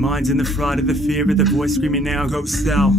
Minds in the fright of the fear of the voice screaming now, go sell.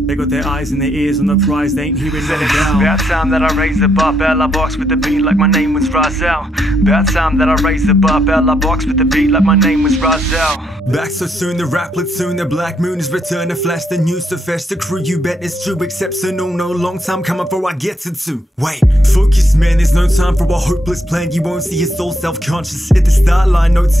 They got their eyes and their ears on the prize, they ain't hearing no doubt. About time that I raise the barbell, I box with the beat like my name was Razel. About time that I raise the barbell, I box with the beat like my name was Razel. Back so soon, the rap soon, the black moon is return to flash the news to fest the crew. You bet it's true, exceptional. No long time coming for I get it to. Wait, focus, man, there's no time for a hopeless plan. You won't see us all self conscious. Hit the start line, notes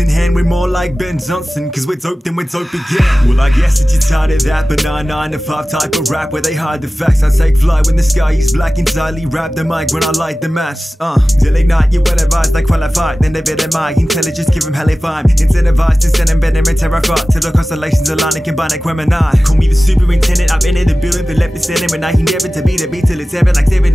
in hand, we're more like Ben Johnson. Cause we're dope, then we're dope again. Well, I guess that you're tired of that, but 9 9 to 5 type of rap where they hide the facts. I take fly when the sky is black entirely. Rap the mic when I light the match. Uh, till ignite you well advised, they qualified. Then they better my intelligence, give them hell if I'm incentivized to send them better and terrified. Till the constellations align and combine like Gemini. Call me the superintendent, I've been in the building for left the standing when I never to be the beat till it's ever like seven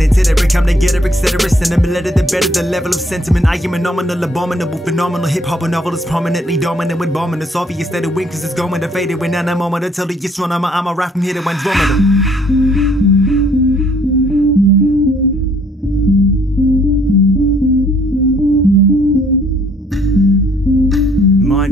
and ten. Every come together, etc. Send them a letter, the better the level of sentiment. I am a nominal, abominable, phenomenal hip hop novel is prominently dominant with bombing. It's obvious that it win cause it's going to fade it when I'm a moment until it gets run. I'm a, a rap from here to Andromeda. Minds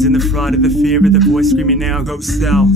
in the fright of the fear of the voice screaming now, go sell.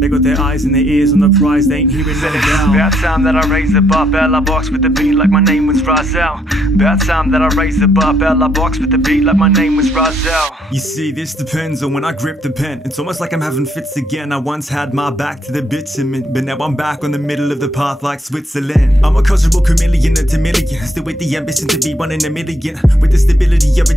They got their eyes and their ears on the prize, they ain't hearing no doubt. About time that I raise the bar, Bella box with the beat like my name was Razel. About time that I raised the bar, Bella box with the beat like my name was Razel. You see, this depends on when I grip the pen. It's almost like I'm having fits again. I once had my back to the bitumen, but now I'm back on the middle of the path like Switzerland. I'm a cultural chameleon a millions, still with the ambition to be one in a million. With the stability of a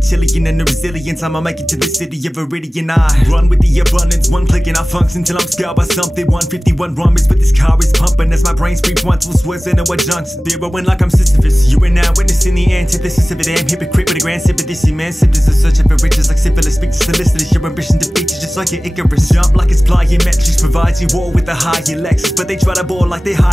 Chilean and the resilience, I'ma make it to the city of Iridian. I run with the abundance, one click and I function till I'm scarred by something. 151 rummies, but this car is pumping as my brain screams one, two swears into a Johnson. Zeroing like I'm Sisyphus. You and I witnessing the antithesis of a damn hypocrite with a grand sympathy. Emancipators are searching for riches like syphilis. Speak to solicitous, your ambition defeats you just like your Icarus. Jump like it's plyometrics, provides you all with a higher Lexus. But they try to ball like they hire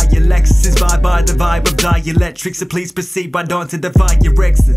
Lexus. Inspired by the vibe of dielectrics. So please proceed by dawn to defy your exit.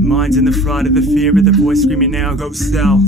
Minds in the fright of the fear of the voice screaming now, go sell.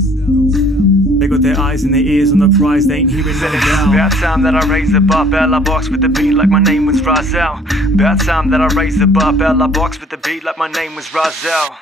They got their eyes and their ears on the prize, they ain't hearing no doubt. About time that I raise the bar, Bella box with the beat like my name was Razel. About time that I raise the bar, Bella box with the beat like my name was Razel.